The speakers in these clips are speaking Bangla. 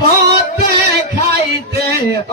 পথে খাইতে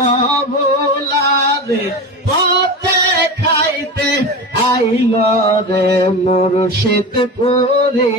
অবলারে পথে খাইতে আইল রে মুর্শিদ পুরে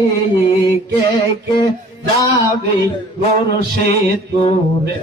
কে কে যাবি মুর্শিদ পুরে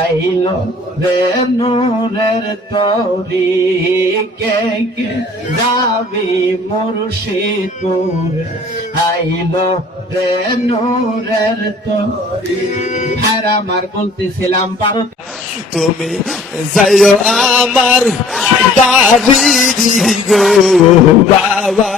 আইল রে নূরের তরি। কে কে যাবি মুর্শিদ পুরে আইল রে নূরের তরি। হ্যাঁ আমার বলতেছিলাম ভারত তুমি যাইও আমার দাবি গো বাবা।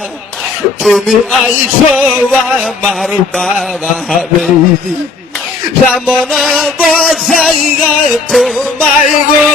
তুমি আইসো আমার বাবা রামন বসাই তোমায় গো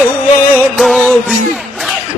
নবী।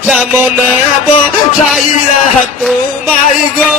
রামন বসাইরা তোমায় গো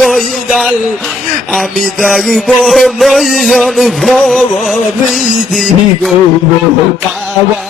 দইদাল আমি দেখব নইজন ভবরি গো বাবা।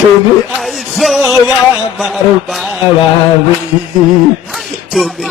তুমি আইসো আমার বাবা তুমি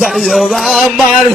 যাইও আমার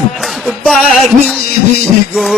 বাড়ি গো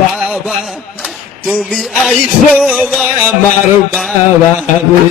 বাবা। তুমি আইসো আমার বাবা রে।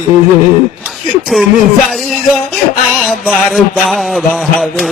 তুমি যাইও আমার বাবা রে।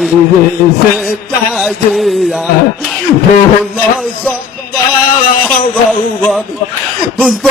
সেটা বুঝব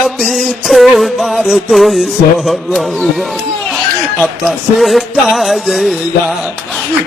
আমি তোমার দুই সরব আপনার সেটা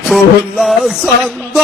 ফুল সন্দ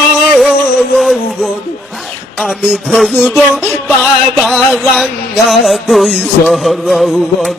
আমি খুঁজব বাবা রাঙ্গা দুই সরবন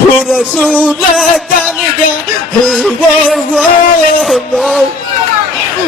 পুরো সুরে গান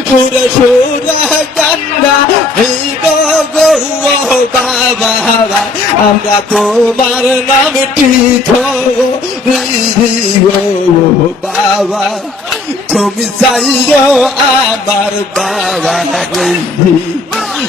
পুরো সুরে গান্ডা বাবা আমরা তোমার নামটি ধরি বাবা তুমি চাইও আমার বাবা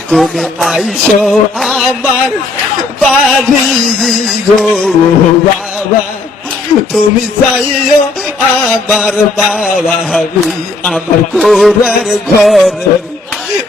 তুমি আইসো আমার বাড়ি গো বাবা তুমি চাইও আমার বাবা আমার ঘরের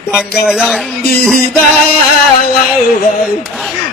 ভাঙ্গা আঙ্গি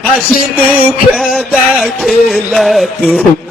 হাসি মুখে দেখেলা তুমি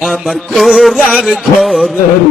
আমার কোরার ঘরের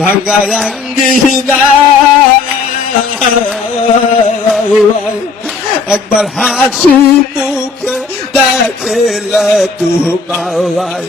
ভাঙ্গা আঙ্গিনা। একবার হাসি মুখে দেখেলা তোমায়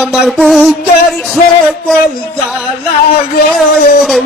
আমার বুকের সকল জ্বালা গো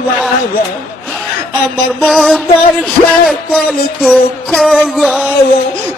বাবা আমার মনের সকল দুঃখ গো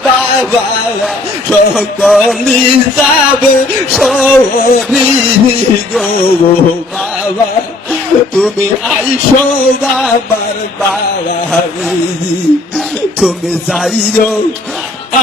বাবা, সকলি যাবে সরি গো বাবা। তুমি আইসো বাবার বাবা তুমি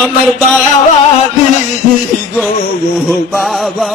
আমার বাবা গো বাবা।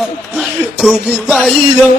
তুমি যাইও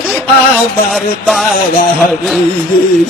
আমার বাবা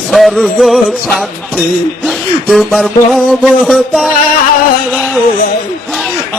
স্বর্গ শান্তি, তোমার মমতা।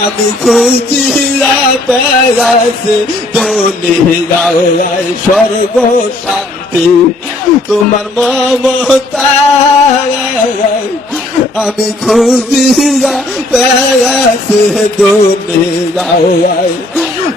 আমি খুঁজিয়া পেলাছে দোলে গাওয়ায় স্বর্গ শান্তি তোমার মমতা, আমি খুঁজিয়া পেলাছে দোলে গাওয়ায়।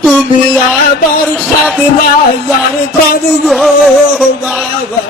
তুমি আবার সাথে রাজার গো বাবা।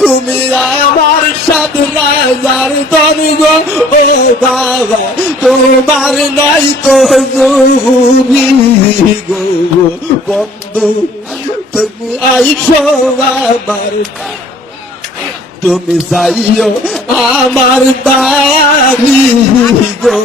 তুমি আমার সাথে রাজার গো, ও বাবা, তোমার নাই তো জুরি গো। বন্ধু, তুমি আইসো আমার তুমি যাইও আমার বাড়ি গো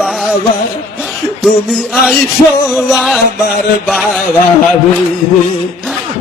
বাবা। তুমি আইসো আমার বাবা রে।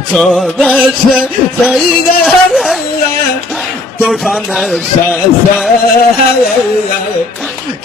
চদেশে সেই তোফানে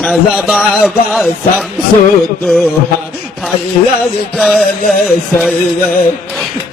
খাজা বাবা শামসুদ্দোহা খাইরাজ গলে সৈরে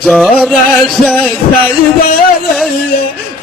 চরেশে সৈরে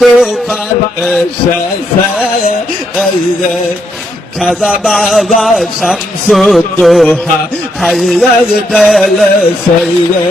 তোফান সৈরে খাজা বাবা শামসুদ্দোহা খাইরাজ গলে সৈরে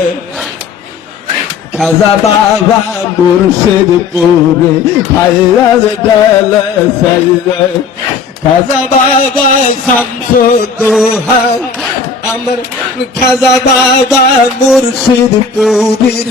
খাজা বাবা মুর্শিদ পুরে হাইরাজ ডাল সাইরে খাজা বাবা শামসুদ্দোহা আমার খাজা বাবা মুর্শিদ পুরীর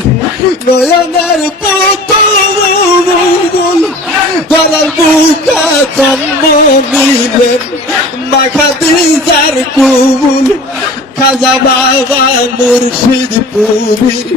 নয়নের পুতুল। গলার বুকা জন্ম নিলেন মাখা দিজার কুল খাজা বাবা মুর্শিদ পুরীর।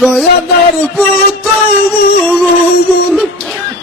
নয়নের পুতুল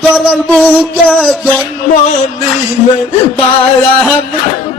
গলার বুকা জন্ম নিলেন বায়াম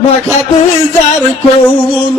মাখা দিজার কুল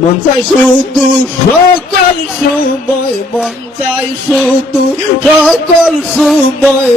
মন চাই শুধু সকল সময়, মন চাই শুধু সকল সময়,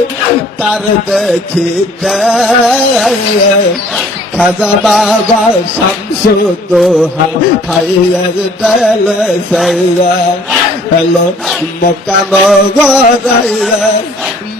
তার দেখিতে খাজা বাবা শামসুদ্দোহা খাইয়ার ডাল সাইয়া হ্যালো মক্কা নগরাইয়া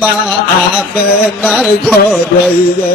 মা আমেনার ঘরাইয়া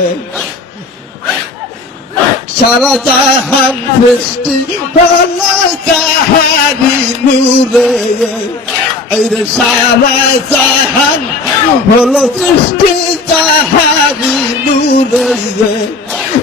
সারা জাহান সৃষ্টি বলা জাহারি নূরে। এই রে সারা জাহান হলো সৃষ্টি জাহারি নূরে।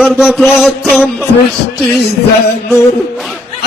সর্বপ্রথম সৃষ্টি জানুর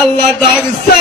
আল্লাহ ডাকছে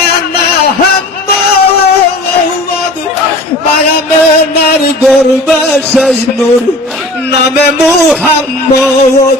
নামে মুহাম্মদ।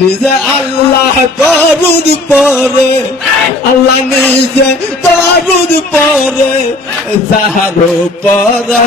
নিজে আল্লাহ দরুদ পরে আল্লাহ নিজে দরুদ পরে যাহার পরে